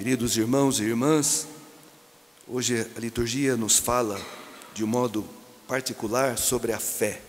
Queridos irmãos e irmãs, hoje a liturgia nos fala de um modo particular sobre a fé.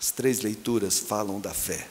As três leituras falam da fé.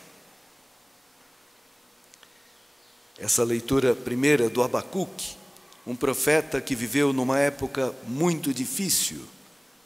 Essa leitura primeira do Abacuque, um profeta que viveu numa época muito difícil,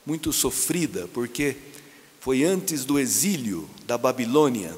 muito sofrida, porque foi antes do exílio da Babilônia.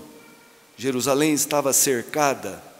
Jerusalém estava cercada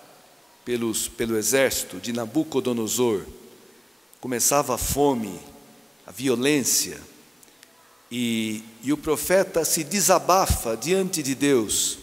pelos, pelo exército de Nabucodonosor. Começava a fome, a violência, e, e o profeta se desabafa diante de Deus: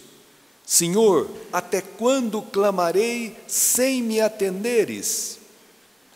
Senhor, até quando clamarei sem me atenderes?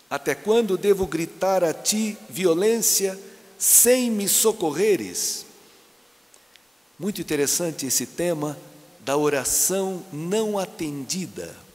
Até quando devo gritar a ti violência sem me socorreres? Muito interessante esse tema da oração não atendida.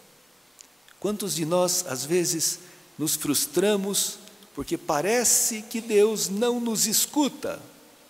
Quantos de nós, às vezes, nos frustramos porque parece que Deus não nos escuta,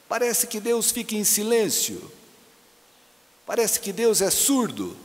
parece que Deus fica em silêncio, parece que Deus é surdo.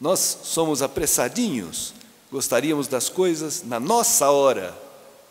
Nós somos apressadinhos, gostaríamos das coisas na nossa hora,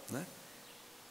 né?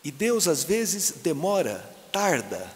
e Deus às vezes demora, tarda.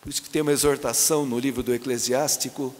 Por isso que tem uma exortação no livro do Eclesiástico,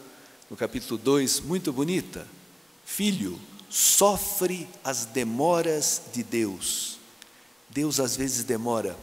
no capítulo 2, muito bonita Filho, sofre as demoras de Deus. Deus às vezes demora.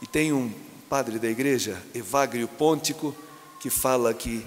E tem um padre da igreja, Evagrio Pontico, que fala que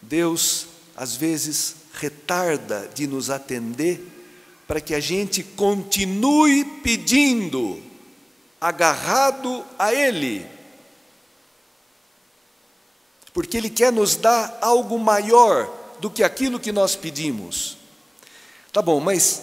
Deus às vezes retarda de nos atender para que a gente continue pedindo, agarrado a Ele. Porque Ele quer nos dar algo maior do que aquilo que nós pedimos. Tá bom, mas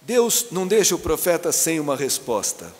Deus não deixa o profeta sem uma resposta.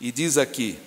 E diz aqui: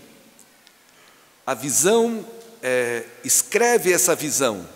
a visão, é, escreve essa visão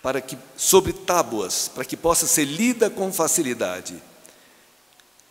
para que sobre tábuas, para que possa ser lida com facilidade.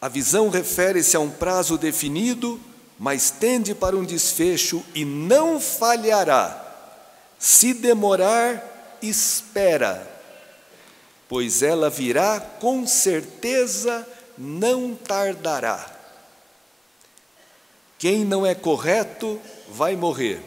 A visão refere-se a um prazo definido, mas tende para um desfecho e não falhará. Se demorar, espera pois ela virá com certeza, não tardará. Quem não é correto vai morrer,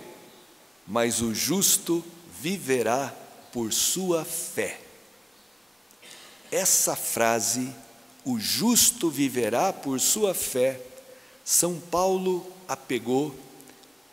mas o justo viverá por sua fé. Essa frase, o justo viverá por sua fé, São Paulo a pegou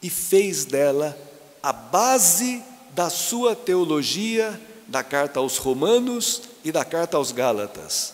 e fez dela a base da sua teologia da carta aos Romanos e da carta aos Gálatas.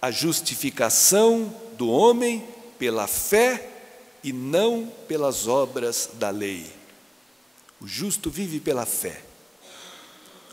A justificação do homem pela fé e não pelas obras da lei. O justo vive pela fé.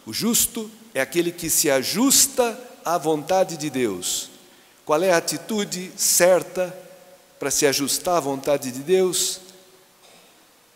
O justo é aquele que se ajusta à vontade de Deus. Qual é a atitude certa para se ajustar à vontade de Deus?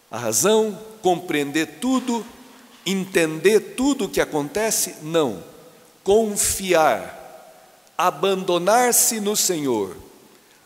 A razão, compreender tudo entender tudo o que acontece? Não. Confiar, abandonar-se no Senhor,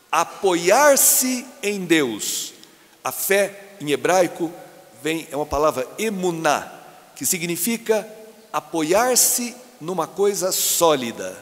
apoiar-se em Deus. A fé, em hebraico, vem, é uma palavra emuná, que significa apoiar-se numa coisa sólida,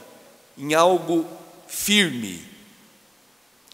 em algo firme.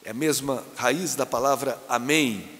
É a mesma raiz da palavra amém,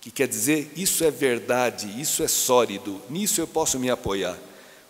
que quer dizer isso é verdade, isso é sólido, nisso eu posso me apoiar.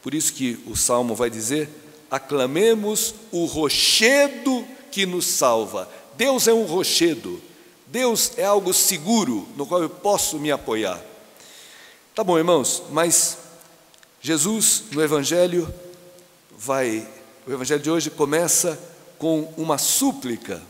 Por isso que o salmo vai dizer: aclamemos o rochedo que nos salva. Deus é um rochedo, Deus é algo seguro no qual eu posso me apoiar. Tá bom, irmãos, mas Jesus no Evangelho vai, o Evangelho de hoje começa com uma súplica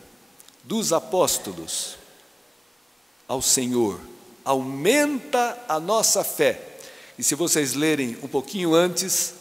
dos apóstolos ao Senhor aumenta a nossa fé. E se vocês lerem um pouquinho antes,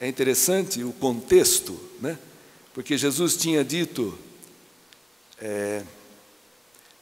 é interessante o contexto, né? Porque Jesus tinha dito: é,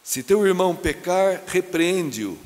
se teu irmão pecar, repreende-o,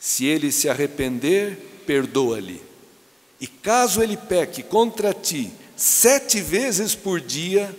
se ele se arrepender, perdoa-lhe. E caso ele peque contra ti sete vezes por dia,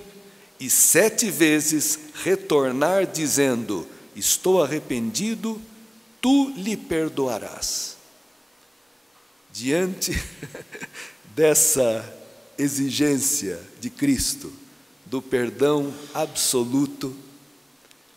e sete vezes retornar dizendo: Estou arrependido, tu lhe perdoarás. Diante dessa exigência de Cristo, do perdão absoluto,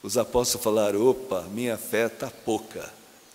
os apóstolos falaram: opa, minha fé está pouca,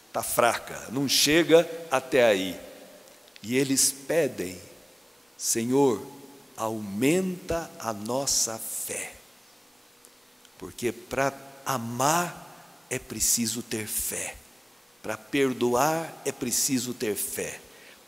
está fraca, não chega até aí. E eles pedem, Senhor, aumenta a nossa fé, porque para amar é preciso ter fé, para perdoar é preciso ter fé,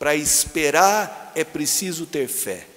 para esperar é preciso ter fé.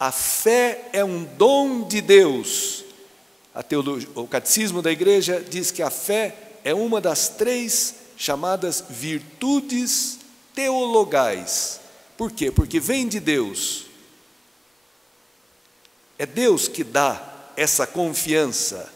A fé é um dom de Deus. o catecismo da igreja diz que a fé é uma das três chamadas virtudes teologais. Por quê? Porque vem de Deus. É Deus que dá essa confiança,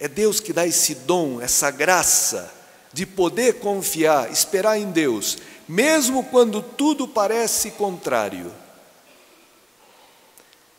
é Deus que dá esse dom, essa graça de poder confiar, esperar em Deus, mesmo quando tudo parece contrário.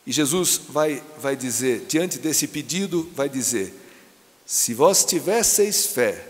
E Jesus vai, vai dizer, diante desse pedido, vai dizer: Se vós tivesseis fé,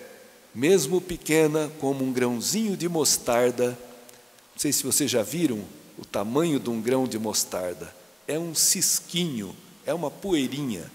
mesmo pequena como um grãozinho de mostarda, não sei se vocês já viram o tamanho de um grão de mostarda, é um cisquinho, é uma poeirinha,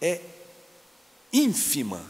é ínfima.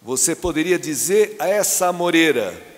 Você poderia dizer a essa amoreira: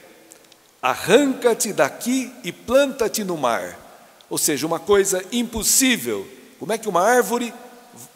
arranca-te daqui e planta-te no mar ou seja, uma coisa impossível. Como é que uma árvore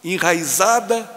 enraizada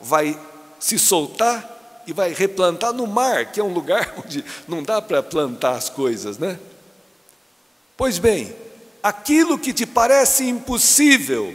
vai se soltar e vai replantar no mar, que é um lugar onde não dá para plantar as coisas, né? Pois bem, aquilo que te parece impossível,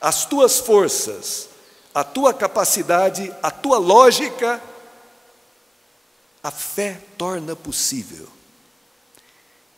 as tuas forças, a tua capacidade, a tua lógica, a fé torna possível.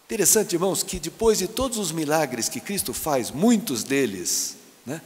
Interessante, irmãos, que depois de todos os milagres que Cristo faz, muitos deles, né,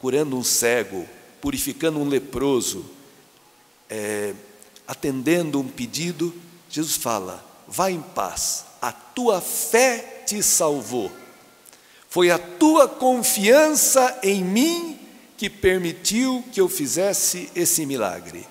curando um cego, purificando um leproso, é, atendendo um pedido, Jesus fala: vá em paz, a tua fé te salvou. Foi a tua confiança em mim que permitiu que eu fizesse esse milagre.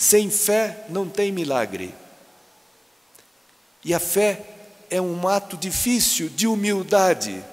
Sem fé não tem milagre. E a fé é um ato difícil de humildade,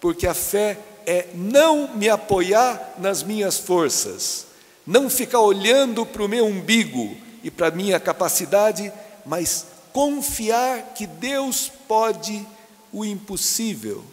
porque a fé é não me apoiar nas minhas forças, não ficar olhando para o meu umbigo e para a minha capacidade, mas confiar que Deus pode o impossível.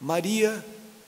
Maria,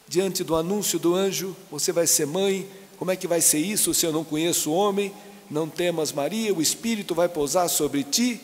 diante do anúncio do anjo, você vai ser mãe, como é que vai ser isso se eu não conheço o homem? Não temas, Maria, o Espírito vai pousar sobre ti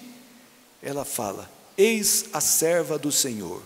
ela fala: Eis a serva do Senhor,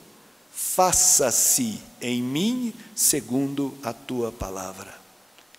faça-se em mim segundo a tua palavra.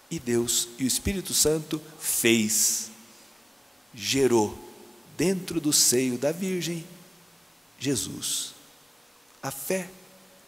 E Deus e o Espírito Santo fez, gerou dentro do seio da Virgem Jesus. A fé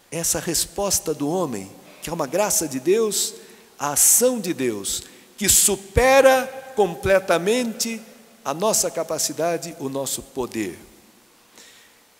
essa resposta do homem, que é uma graça de Deus, a ação de Deus, que supera completamente a nossa capacidade, o nosso poder.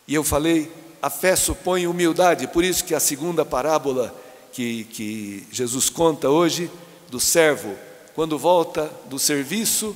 E eu falei, a fé supõe humildade, por isso que a segunda parábola que, que Jesus conta hoje, do servo, quando volta do serviço,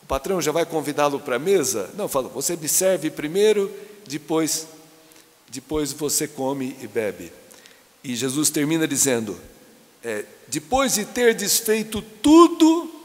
o patrão já vai convidá-lo para a mesa? Não, fala, você me serve primeiro, depois, depois você come e bebe. E Jesus termina dizendo: é, depois de ter desfeito tudo,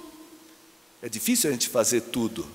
é difícil a gente fazer tudo,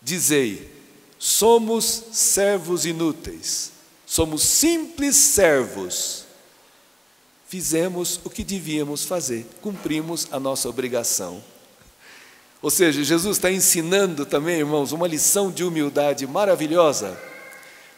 dizei, somos servos inúteis, somos simples servos. Fizemos o que devíamos fazer, cumprimos a nossa obrigação. Ou seja, Jesus está ensinando também, irmãos, uma lição de humildade maravilhosa,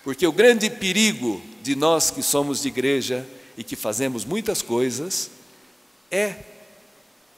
porque o grande perigo de nós que somos de igreja e que fazemos muitas coisas é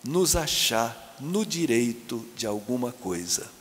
nos achar no direito de alguma coisa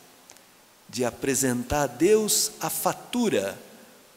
de apresentar a Deus a fatura.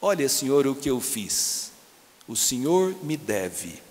Olha, Senhor, o que eu fiz. O Senhor me deve.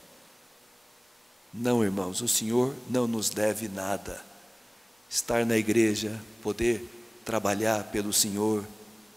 Não, irmãos, o Senhor não nos deve nada. Estar na igreja, poder trabalhar pelo Senhor,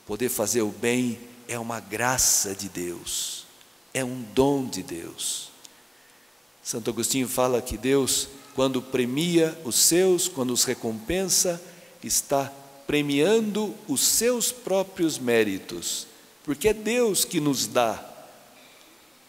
poder fazer o bem, é uma graça de Deus, é um dom de Deus. Santo Agostinho fala que Deus, quando premia os seus, quando os recompensa, está premiando os seus próprios méritos, porque é Deus que nos dá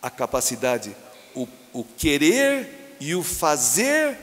a capacidade. o, o querer e o fazer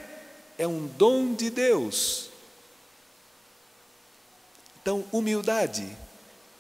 é um dom de Deus. Então, humildade,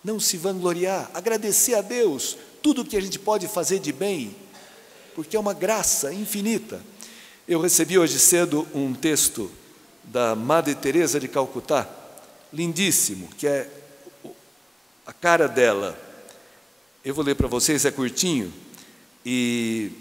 não se vangloriar, agradecer a Deus tudo que a gente pode fazer de bem, porque é uma graça infinita. Eu recebi hoje cedo um texto da Madre Teresa de Calcutá, lindíssimo, que é a cara dela. Eu vou ler para vocês, é curtinho. E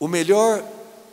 o melhor,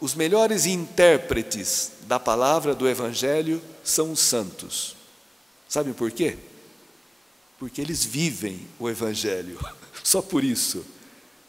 os melhores intérpretes da palavra do Evangelho são os santos. Sabe por quê? Porque eles vivem o Evangelho, só por isso.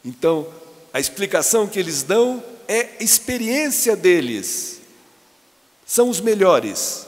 Então, a explicação que eles dão é experiência deles, são os melhores.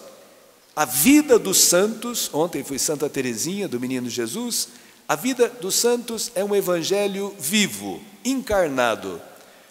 A vida dos santos, ontem foi Santa Teresinha do Menino Jesus, a vida dos santos é um evangelho vivo, encarnado.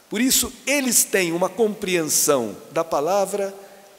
Por isso, eles têm uma compreensão da palavra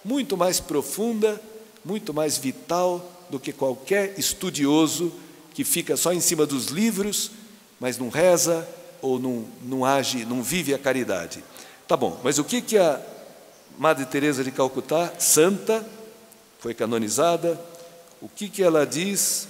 muito mais profunda, muito mais vital do que qualquer estudioso que fica só em cima dos livros, mas não reza ou não, não age, não vive a caridade. Tá bom, mas o que, que a Madre Teresa de Calcutá, santa, foi canonizada, o que, que ela diz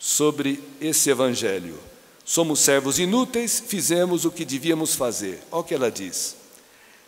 sobre esse evangelho? Somos servos inúteis, fizemos o que devíamos fazer. Olha o que ela diz.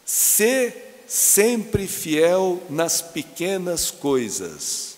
Ser sempre fiel nas pequenas coisas,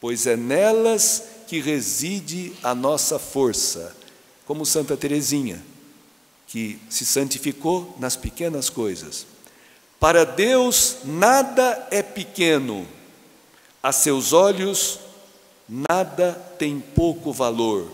pois é nelas que reside a nossa força, como Santa Teresinha, que se santificou nas pequenas coisas. Para Deus nada é pequeno, a seus olhos nada tem pouco valor.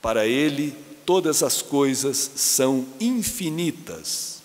Para Ele todas as coisas são infinitas.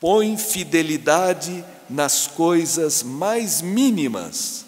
Põe fidelidade nas coisas mais mínimas,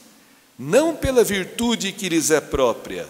não pela virtude que lhes é própria,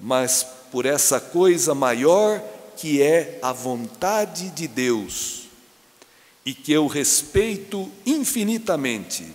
mas por essa coisa maior que é a vontade de Deus e que eu respeito infinitamente.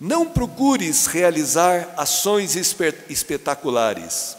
Não procures realizar ações espetaculares.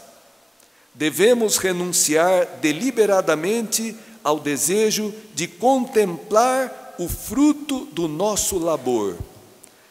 Devemos renunciar deliberadamente ao desejo de contemplar o fruto do nosso labor,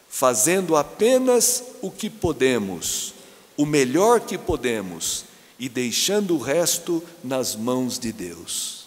fazendo apenas o que podemos, o melhor que podemos, e deixando o resto nas mãos de Deus.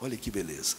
Olha que beleza.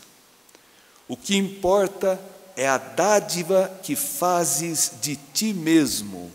O que importa é a dádiva que fazes de ti mesmo.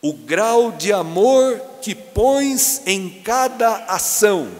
O grau de amor que pões em cada ação.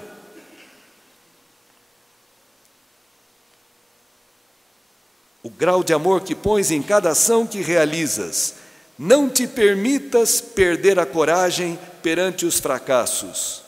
O grau de amor que pões em cada ação que realizas. Não te permitas perder a coragem perante os fracassos.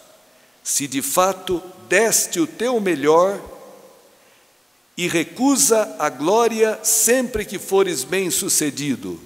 Se de fato deste o teu melhor, e recusa a glória sempre que fores bem-sucedido.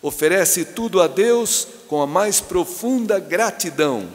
Oferece tudo a Deus com a mais profunda gratidão.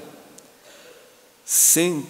Sem,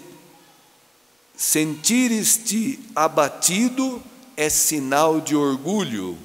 Sentires-te abatido é sinal de orgulho,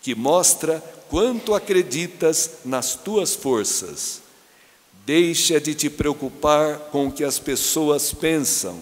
que mostra quanto acreditas nas tuas forças. Deixa de te preocupar com o que as pessoas pensam.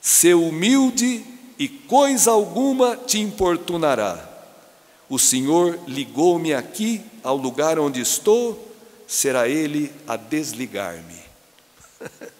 Ser humilde e coisa alguma te importunará. O Senhor ligou-me aqui ao lugar onde estou, será Ele a desligar-me.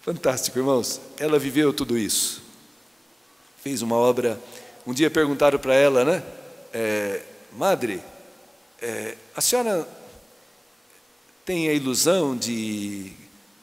Fantástico, irmãos. Ela viveu tudo isso. Fez uma obra. Um dia perguntaram para ela, né? É, Madre, é, a senhora tem a ilusão de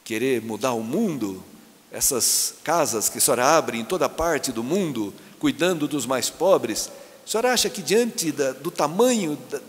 querer mudar o mundo? essas casas que a senhora abre em toda parte do mundo, cuidando dos mais pobres, a senhora acha que diante da, do tamanho da,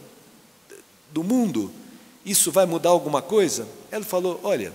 do mundo, isso vai mudar alguma coisa? Ela falou: Olha,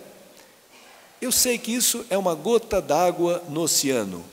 eu sei que isso é uma gota d'água no oceano,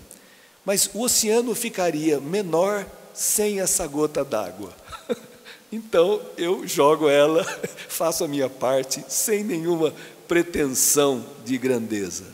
mas o oceano ficaria menor sem essa gota d'água. Então eu jogo ela, faço a minha parte, sem nenhuma pretensão de grandeza.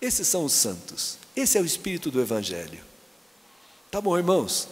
Esses são os santos. Esse é o espírito do Evangelho. Tá bom, irmãos?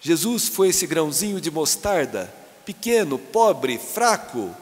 Jesus foi esse grãozinho de mostarda, pequeno, pobre, fraco,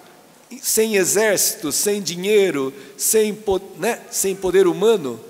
sem exército, sem dinheiro, sem, né, sem poder humano,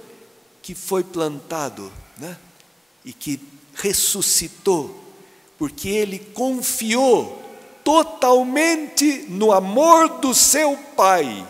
que foi plantado né? e que ressuscitou, porque ele confiou totalmente no amor do seu Pai,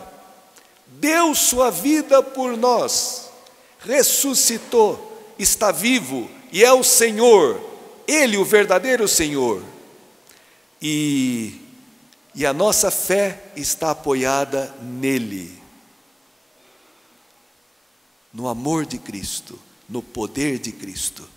deu sua vida por nós, ressuscitou, está vivo e é o Senhor, Ele, o verdadeiro Senhor. E, e a nossa fé está apoiada nele, no amor de Cristo, no poder de Cristo.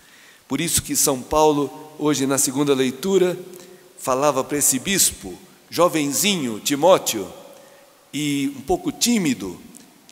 Por isso que São Paulo, hoje na segunda leitura, falava para esse bispo, jovenzinho, Timóteo, e um pouco tímido,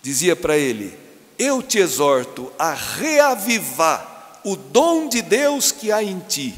dizia para ele: Eu te exorto a reavivar o dom de Deus que há em ti.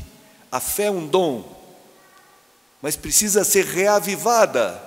A fé é um dom, mas precisa ser reavivada.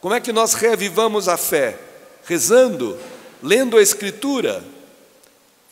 Como é que nós reavivamos a fé? Rezando, lendo a Escritura,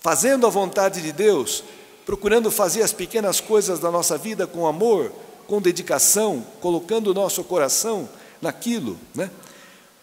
fazendo a vontade de Deus, procurando fazer as pequenas coisas da nossa vida com amor, com dedicação, colocando o nosso coração naquilo, né?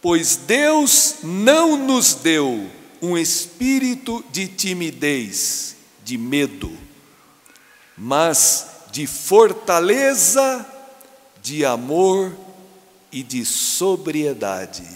Pois Deus não nos deu um espírito de timidez, de medo, mas de fortaleza, de amor e de sobriedade.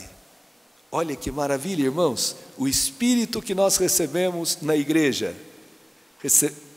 Olha que maravilha, irmãos, o espírito que nós recebemos na igreja,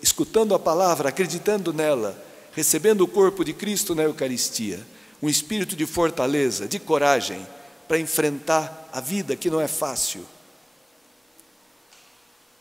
escutando a palavra, acreditando nela, recebendo o corpo de Cristo na Eucaristia, um espírito de fortaleza, de coragem, para enfrentar a vida que não é fácil,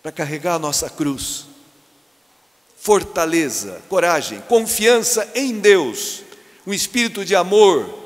para carregar a nossa cruz. Fortaleza, coragem, confiança em Deus, um espírito de amor,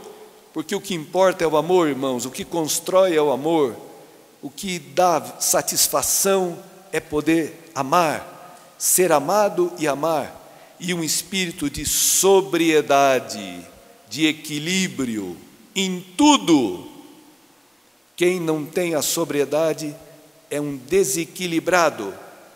porque o que importa é o amor, irmãos, o que constrói é o amor, o que dá satisfação é poder amar, ser amado e amar, e um espírito de sobriedade, de equilíbrio em tudo. Quem não tem a sobriedade é um desequilibrado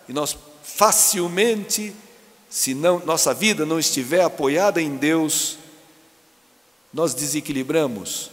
e nós facilmente, se não, nossa vida não estiver apoiada em Deus, nós desequilibramos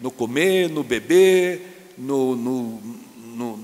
no comer, no beber, no, no, no,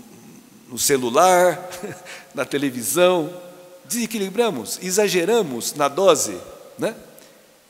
no celular, na televisão, desequilibramos, exageramos na dose, né?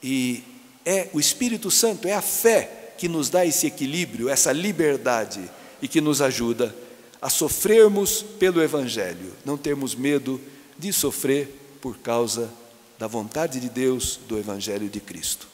E é o Espírito Santo, é a fé que nos dá esse equilíbrio, essa liberdade e que nos ajuda a sofrermos pelo Evangelho, não termos medo de sofrer por causa da vontade de Deus, do Evangelho de Cristo.